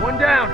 One down.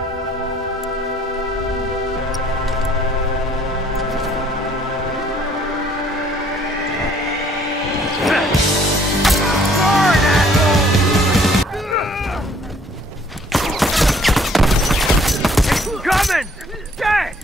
Coming! Dead!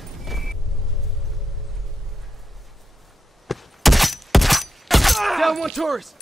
Down one tourist.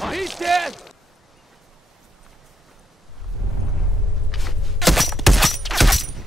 Oh, he's dead.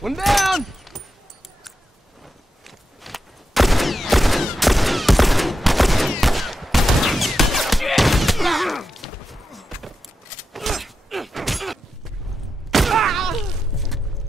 One down.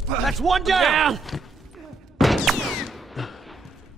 That's one down!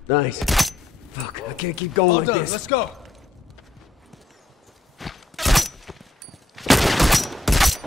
Nice. Fuck, I can't keep going All like done. this. Let's go.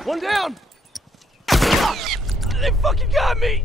One down. They fucking got me.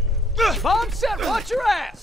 Bomb set. Watch your ass.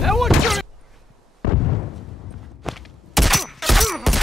That one shooting.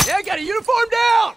Yeah, got a uniform down.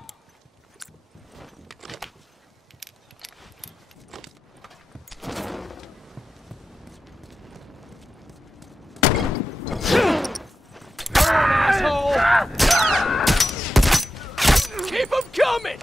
Keep them coming.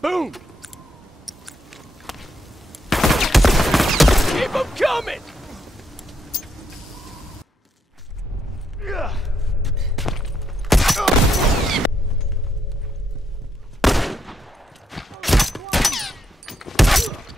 Boom. Keep them coming.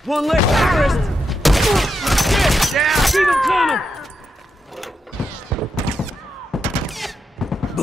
One less tourist! Keep him coming!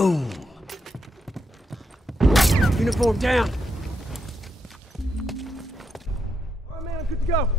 Boom! Uniform down! All right, man, I'm good to go.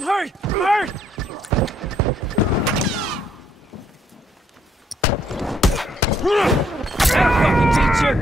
I'm hurt! I'm hurt! That fucking teacher!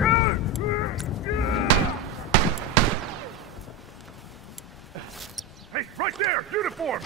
Hey, right there! Uniform!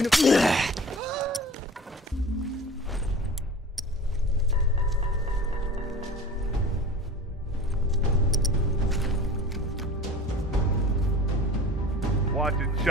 Watch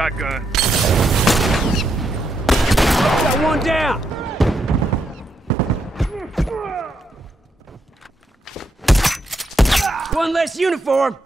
shotgun. Got one down! One less uniform!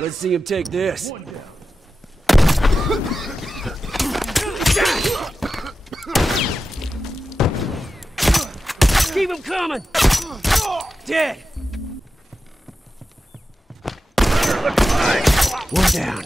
Let's see him take this. Coming! Dead! One down.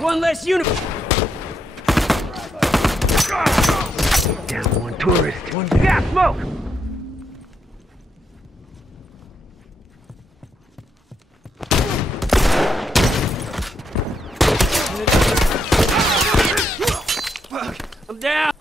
One less uniform. Down one tourist. One down. Yeah, smoke! I'm down.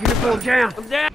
Uniform down. I'm down.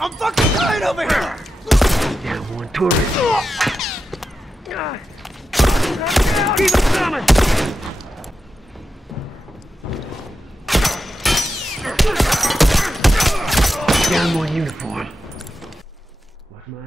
I'm fucking dying over here. Down one tourist. Keep him coming. Down one uniform. Watch my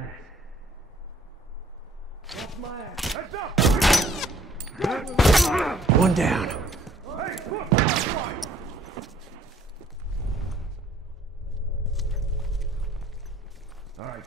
ass. Heads up! One down.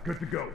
Good to go.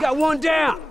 Got one down.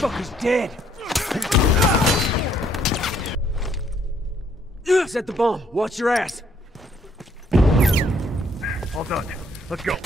Fucker's dead. Set the bomb. Watch your ass. All done. Let's go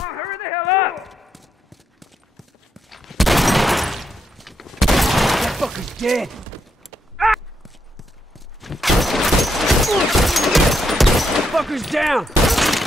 on, hurry the hell up! That fucker's dead. Fucker's down.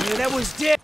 Yeah, that one's dead.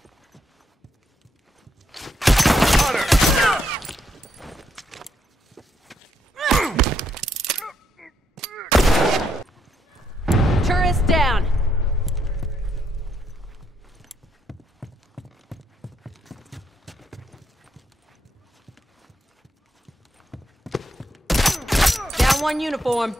Down one uniform.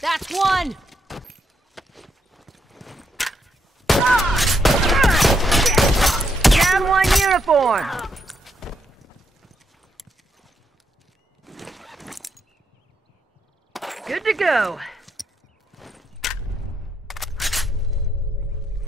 That's one. Down one uniform. Good to go.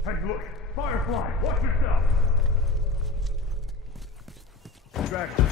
Hey, look! Firefly! Watch yourself! Straggler,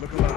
look alive.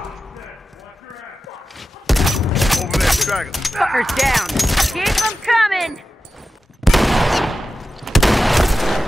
Watch your ass! Over there, Straggler! Fuckers down. Keep them coming.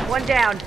One down.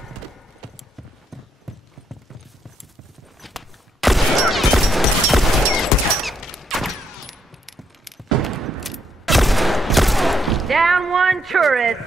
Down one tourist.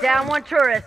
Down one. Tourist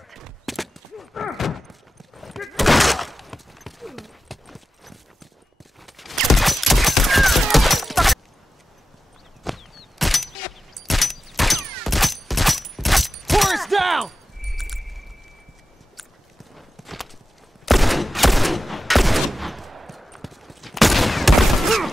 down.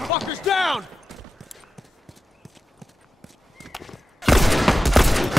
Fuckers down.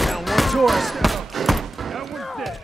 Down one tourist. That one's dead.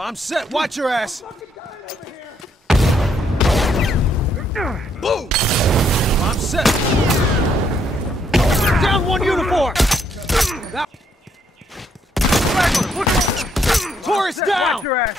I'm set. Watch your ass. Boom. I'm set. Down one uniform. Tourist down. Watch your ass!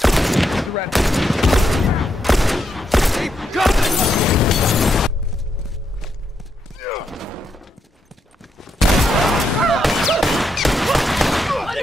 Keep coming.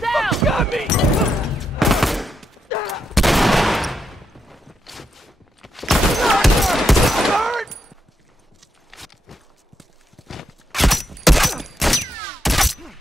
Down. Got me.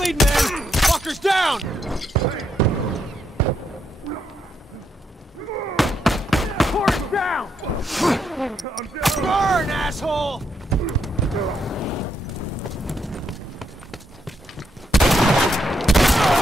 Lead man. Fucker's down. Horse down! Burn, asshole.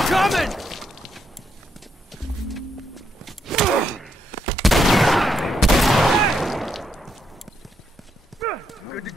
Coming.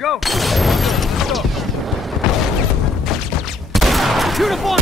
Good to go! Uniform.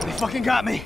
They fucking got me.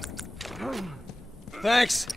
Thanks.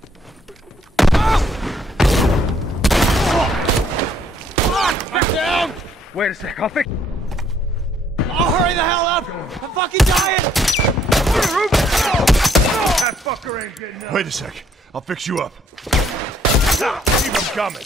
Back down. Wait a sec, I'll fix I'll hurry the hell up. I'm fucking dying. That fucker ain't getting up! Wait a sec. I'll fix you up. Keep him coming!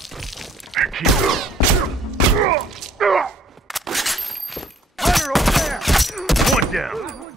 Hunter, over there! One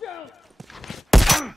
down! I'm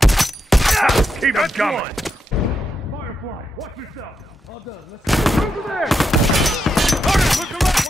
down. Keep them coming. Firefly, watch yourself. All done. Let's go. Over there. Otis, look alive.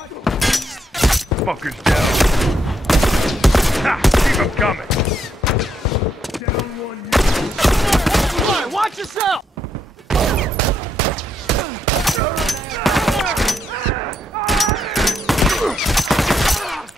Fuckers down. Ha! Keep them coming. Down one. You. Fire, watch yourself!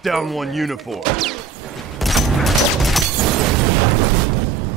Down one uniform.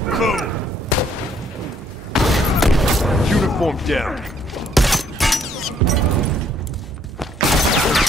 Boom. Uniform down.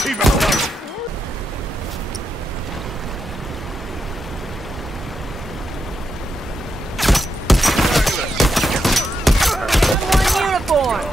Keep them coming. One uniform.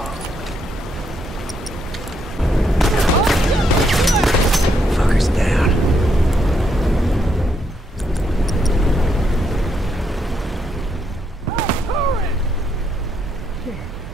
Fuckers down.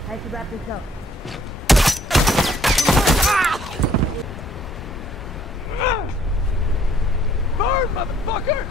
I should wrap this up. Burn, motherfucker.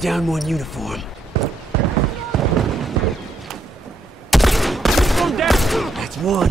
Down one uniform. One down! That's one.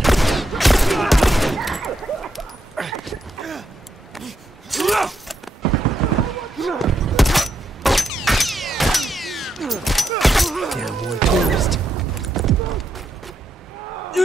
Down one tourist.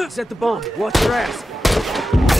Set the bomb. Watch your ass.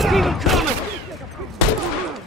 Keep coming!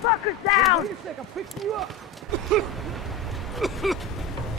Fuckers down. Pick you up.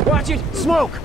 Watch it! Smoke!